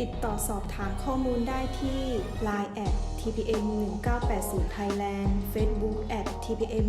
ติดต่อสอบถามข้อมูลได้ที่ Line at tpm 1980 Thailand Facebook at tpm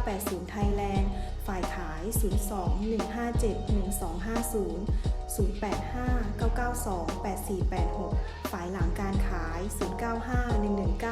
1980 Thailand ฝ่ายขาย 02 157 1250 085 992 8486 ฝ่ายหลังการขาย 095 119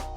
0033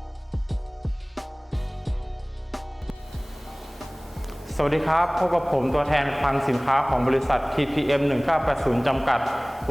สวัสดีครับพบกับผมตัวแทนคลังสินค้าของบริษัท TPM 1980 จำกัด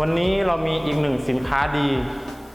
วันนี้เรามีอีกหนึ่งสินค้าดี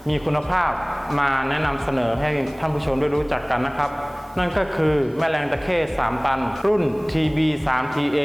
มีคุณภาพมาแนะนำเสนอให้ท่านผู้ชมได้รู้จักกันนะครับ นั่นก็คือแม่แรงตะเข้3 ตัน รุ่น TB 3 TA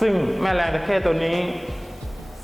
ซึ่งแม่แรงตะเข้ตัวนี้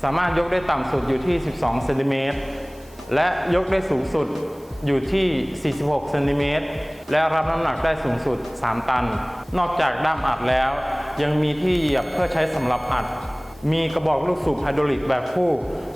สามารถยกได้ต่ำสุดอยู่ที่ 12 เซนติเมตร และยกได้สูงสุด อยู่ที่ 46เซนติเมตรและรับน้ำหนักได้สูงสุด 3 ตัน นอกจากด้ามอัดแล้ว ยังมีที่เหยียบเพื่อใช้สำหรับอัด มีกระบอกลูกสูบไฮดรอลิกแบบคู่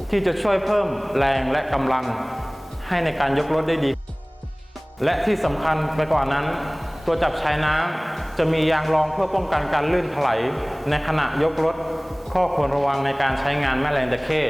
ที่จะช่วยเพิ่มแรงและกำลัง ให้ในการยกรถได้ดี และที่สำคัญไปกว่านั้น ตัวจับชายน้ำจะมียางรองเพื่อป้องกันการลื่นถลายในขณะยกรถข้อควรระวังในการใช้งานแม่แรงตะเข้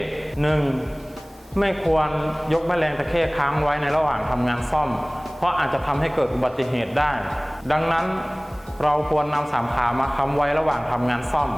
หนึ่ง ไม่ควรยกแม่แรงตะเข้ค้างไว้ในระหว่างทำงานซ่อม เพราะอาจจะทำให้เกิดอุบัติเหตุได้ ดังนั้นเราควรนำสามขามาค้ำไว้ระหว่างทำงานซ่อม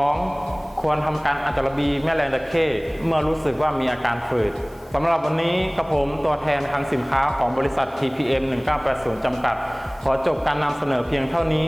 2. ควรทำการอัจระบีแม่แรงตะเข้เมื่อรู้สึกว่ามีอาการฝืดสำหรับวันนี้กับผมตัวแทนคลังสินค้าของบริษัท TPM 1980 จำกัด ขอจบการนำเสนอเพียงเท่านี้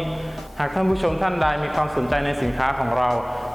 หากท่านผู้ชมท่านใดมีความสนใจในสินค้าของเรา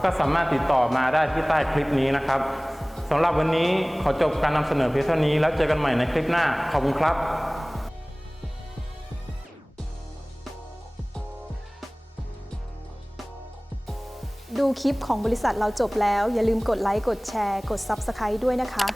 ก็สามารถติดต่อมาได้ที่ใต้คลิปนี้นะครับ สำหรับวันนี้ขอจบการนำเสนอเพียงเท่านี้แล้วเจอกันใหม่ในคลิปหน้า ขอบคุณครับดูคลิปของบริษัทเราจบแล้ว อย่าลืมกดไลค์ กดแชร์ กด Subscribe ด้วยนะคะ